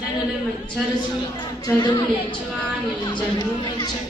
జనులు మెచ్చరుచు చదువు నేర్చువాని జన్ము మెచ్చు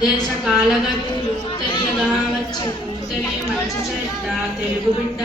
దేశ కాలగతులు తెలియగా వచ్చి తెలియ మంచి చెడ్డ తెలుగు బిడ్డ.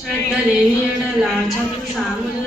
శ్రద్ధ లేని ఎడల చదువు సాములు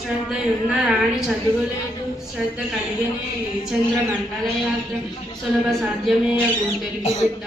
శ్రద్ధ ఉన్న రాణి చదువులేదు శ్రద్ధ కలిగినే చంద్ర మండల యాత్ర సులభ సాధ్యమే తెలుగు బిడ్డ.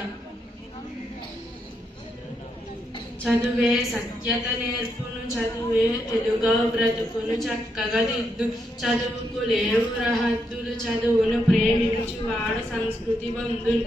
చదువే సత్యత నేర్పును. చదువే తెలుగు బ్రతుకును చక్కగా దిద్దు. చదువుకు లేవు రహద్దులు చదువును ప్రేమించు వాడు సంస్కృతి బంధులు.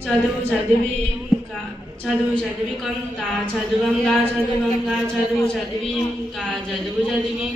చదువు చదివి ఇంకా చదువు చదివి కొంత చదువంగా చదువంగా చదువు చదివి ఇంకా చదువు చదివి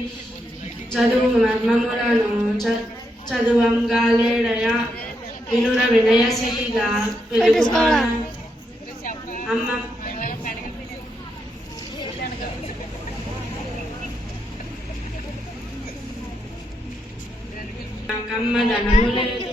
చదువు మర్మములను చదువంగా లేడయా? వినుర వినయశీల వెలుగుగాన అమ్మ నాకమ్మ ధనము లేదు.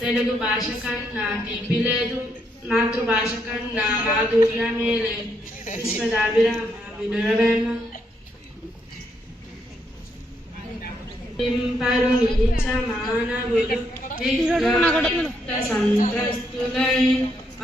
తెలుగు భాష కన్నా తీపి లేదు. మాతృభాష కన్నా మాధుర్యమే లేదు. విశ్వదాభిరామ వినురవేమ పింపరు నీచ మానవులు విఘ్నయుక్త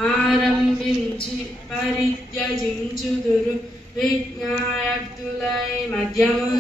ఆరంభించి పరిత్యజించుదురు విజ్ఞాయక్తులై మధ్యము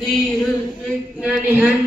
దీరు విఘ్న నిహన్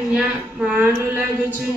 నడుచు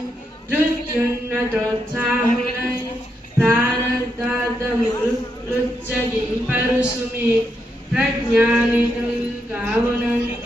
నృత్యున్న ప్రోత్సాహములై ప్రాణార్థార్థములు నృత్యగింపరుసుమి ప్రజ్ఞానితులు కావునని